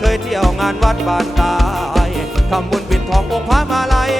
เคยเที่ยวงานวัดบ้านตายทำบุญปิดทององค์พระมาลัย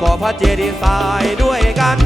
ก่อพระเจดีย์ทรายด้วยกัน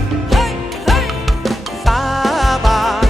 สาบาน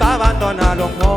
สาบานต่อหน้าหลวงพ่อ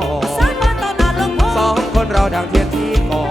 สองคนเราดังเทียนที่ก่อ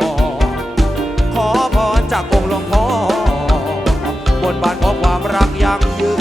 ขอพรจากองค์หลวงพ่อบนบานขอความรักยังยื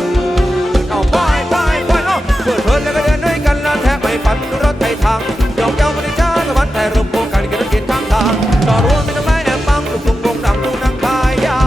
นเอาไปไปไปเอาเพื่อนเพลินแล้วก็เดินด้วยกันแล้วแทบไม่ฝันรถไทยทางยอมเจ้าบริจาคสวรรค์แต่รวมโครงการกินกินทางทาง ต่อรัวไม่ต้ไมแนบปังตุกตุกวงตามตู้นังพายา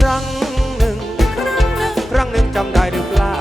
ครั้งหนึ่ง ครั้งหนึ่งจำได้หรือเปล่า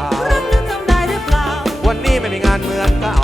วันนี้ไม่มีงานเมือนเก่า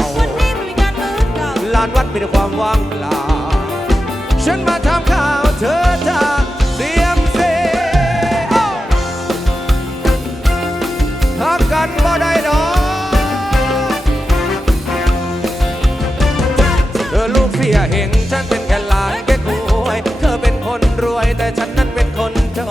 ลานวัดมีแต่ความว่างเปล่าฉันมา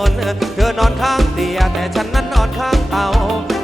นเธอนอนข้างเตียแต่ฉันนั้นนอนข้างเตา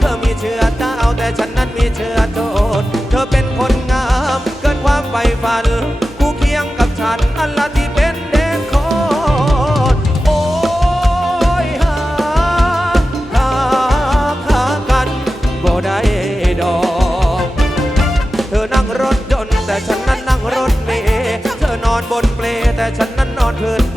เธอมีเชื้อเจ้าแต่ฉันนั้นมีเชื้อโจดเธอเป็นคนงาม เกินความใฝ่ฝัน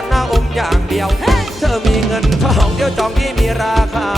ฉันหน้าอมอย่างเดียว เธอมีเงินทองเดียวจองที่มีราคา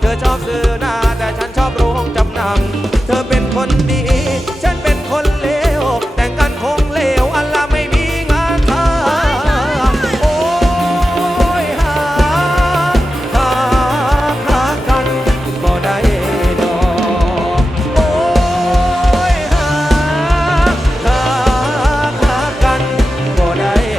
เธอชอบซื้อหน้าแต่ฉันชอบโรงจำนำเธอเป็นคนดี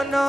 วนอ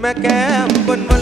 แม่แก้มบน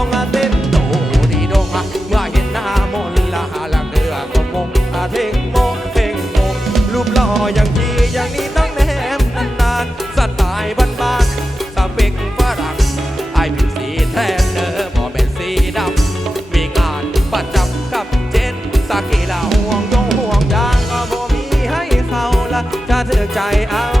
เธอใจเอา